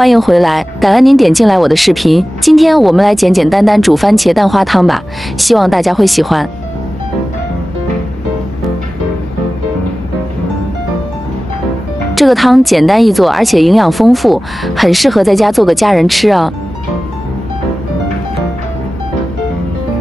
欢迎回来，感恩您点进来我的视频。今天我们来简简单单煮番茄蛋花汤吧，希望大家会喜欢。这个汤简单易做，而且营养丰富，很适合在家做个家人吃啊。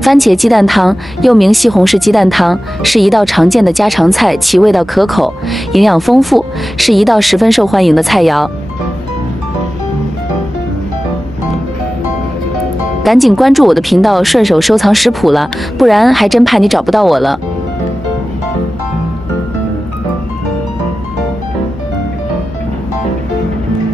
番茄鸡蛋汤又名西红柿鸡蛋汤，是一道常见的家常菜，其味道可口，营养丰富，是一道十分受欢迎的菜肴。赶紧关注我的频道，顺手收藏食谱了，不然还真怕你找不到我了。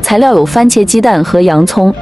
材料有番茄、鸡蛋和洋葱。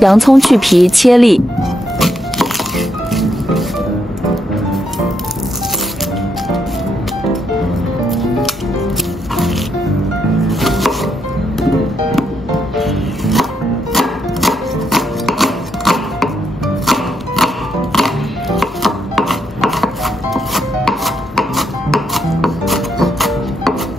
洋葱去皮切粒。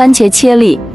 番茄切粒。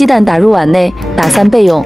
鸡蛋打入碗内，打散备用。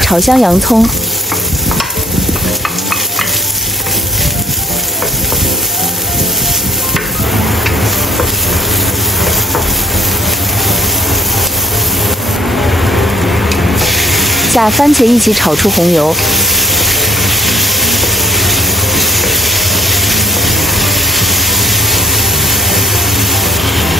炒香洋葱。下番茄一起炒出红油，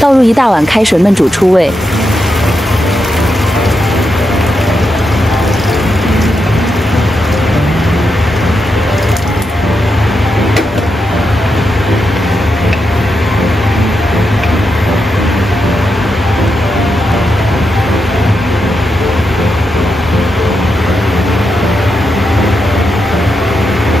倒入一大碗开水焖煮出味。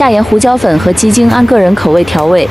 下盐、胡椒粉和鸡精，按个人口味调味。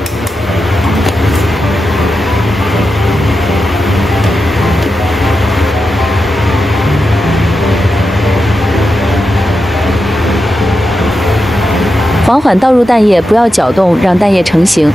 缓缓倒入蛋液，不要搅动，让蛋液成型。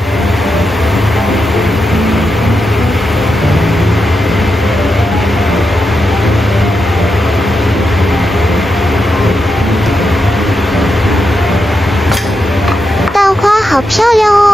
好漂亮哦！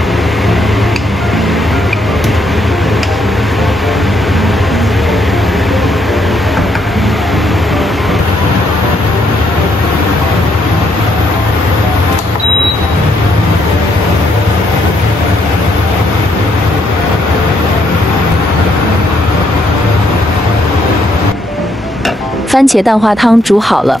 番茄蛋花汤煮好了，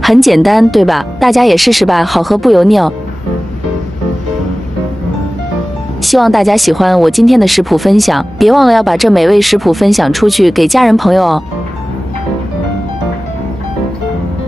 很简单，对吧？大家也试试吧，好喝不油腻哦。希望大家喜欢我今天的食谱分享，别忘了要把这美味食谱分享出去给家人朋友哦。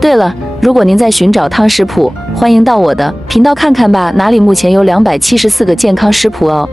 对了，如果您在寻找汤食谱，欢迎到我的频道看看吧，哪里目前有两百七十四个健康食谱哦。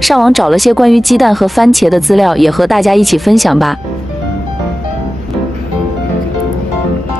上网找了些关于鸡蛋和番茄的资料，也和大家一起分享吧。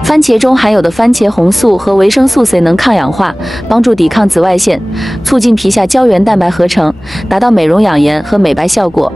番茄中含有的番茄红素和维生素 C 能抗氧化，帮助抵抗紫外线，促进皮下胶原蛋白合成，达到美容养颜和美白效果。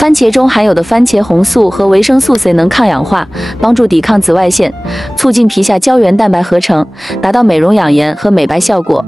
番茄中含有的番茄红素和维生素 C 能抗氧化，帮助抵抗紫外线，促进皮下胶原蛋白合成，达到美容养颜和美白效果。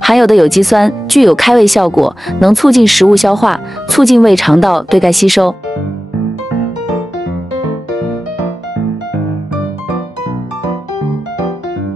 含有的有机酸具有开胃效果，能促进食物消化，促进胃肠道对钙吸收。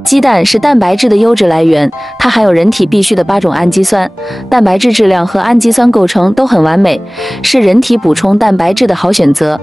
鸡蛋是蛋白质的优质来源，它含有人体必需的八种氨基酸，蛋白质质量和氨基酸构成都很完美，是人体补充蛋白质的好选择。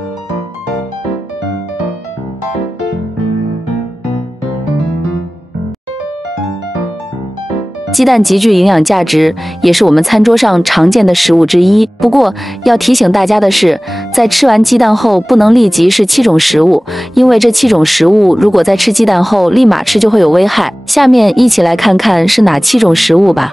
鸡蛋极具营养价值，也是我们餐桌上常见的食物之一。不过要提醒大家的是，在吃完鸡蛋后不能立即吃七种食物，因为这七种食物如果在吃鸡蛋后立马吃就会有危害。下面一起来看看是哪七种食物吧。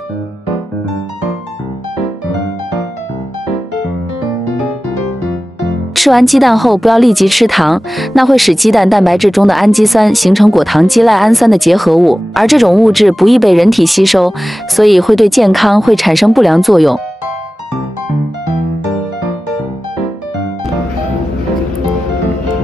吃完鸡蛋后，不要立即吃糖，那会使鸡蛋蛋白质中的氨基酸形成果糖基赖氨酸的结合物，而这种物质不易被人体吸收，所以会对健康会产生不良作用。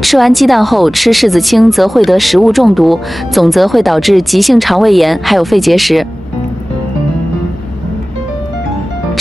吃完鸡蛋后吃柿子青，则会得食物中毒，总则会导致急性肠胃炎，还有肺结石。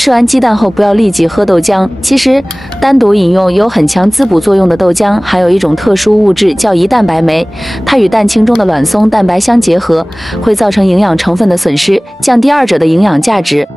吃完鸡蛋后，不要立即喝豆浆。其实，单独饮用有很强滋补作用的豆浆，含有一种特殊物质叫胰蛋白酶，它与蛋清中的卵松蛋白相结合，会造成营养成分的损失，降低二者的营养价值。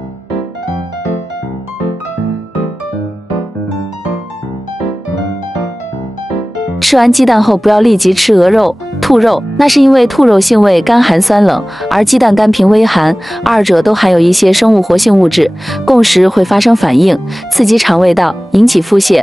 吃完鸡蛋后，不要立即吃鹅肉、兔肉，那是因为兔肉性味甘寒酸冷，而鸡蛋甘平微寒，二者都含有一些生物活性物质，共食会发生反应，刺激肠胃道，引起腹泻。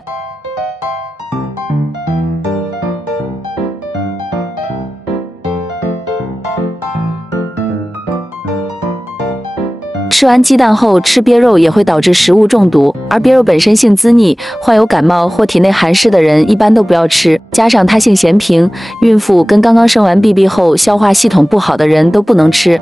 吃完鸡蛋后吃鳖肉也会导致食物中毒，而鳖肉本身性滋腻，患有感冒或体内寒湿的人一般都不要吃。加上它性咸平，孕妇跟刚刚生完 BB 后消化系统不好的人都不能吃。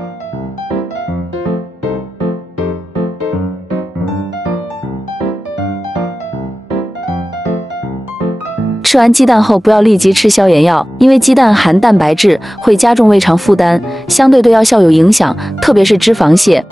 吃完鸡蛋后不要立即吃消炎药，因为鸡蛋含蛋白质，会加重胃肠负担，相对对药效有影响，特别是脂肪泻。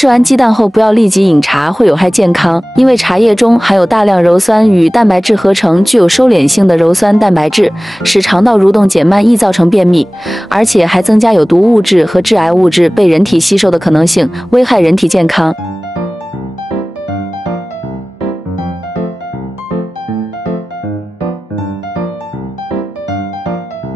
吃完鸡蛋后不要立即饮茶，会有害健康，因为茶叶中含有大量鞣酸与蛋白质合成具有收敛性的鞣酸蛋白质，使肠道蠕动减慢，易造成便秘，而且还增加有毒物质和致癌物质被人体吸收的可能性，危害人体健康。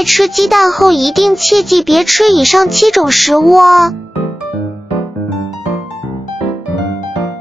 在吃鸡蛋后，一定切记别吃以上七种食物哦。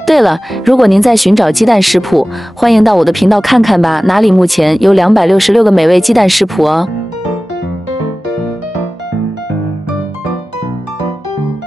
对了，如果您在寻找鸡蛋食谱，欢迎到我的频道看看吧，哪里目前有两百六十六个美味鸡蛋食谱哦。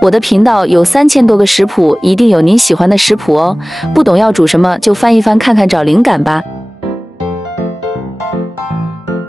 我的频道有三千多个食谱，一定有您喜欢的食谱哦。不懂要煮什么，就翻一翻看看，找灵感吧。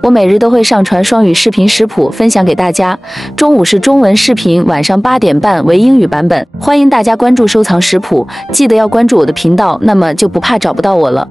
我每日都会上传双语视频食谱分享给大家，中午是中文视频，晚上八点半为英语版本。欢迎大家关注收藏食谱，记得要关注我的频道，那么就不怕找不到我了。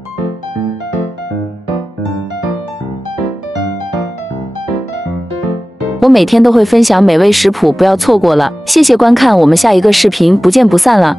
我每天都会分享美味食谱，不要错过了。谢谢观看，我们下一个视频不见不散了。